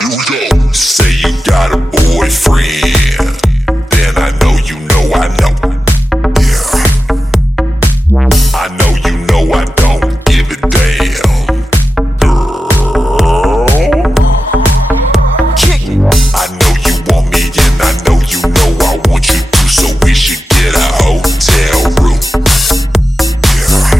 Here we go. Say you got a boyfriend.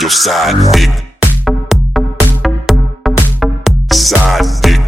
your side dick. Side dick.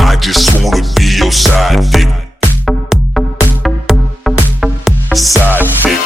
I just wanna be your side dick. Side dick.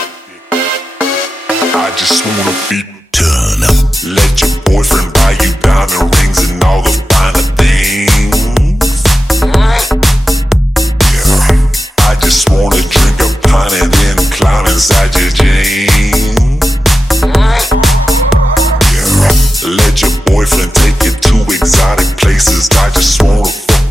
I just wanna be. Turn up. Let your boyfriend.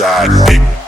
side. Big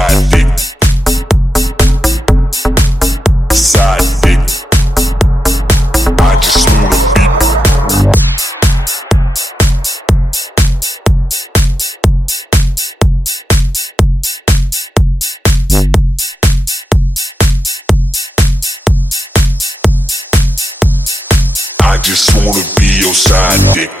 I just wanna be your side dick.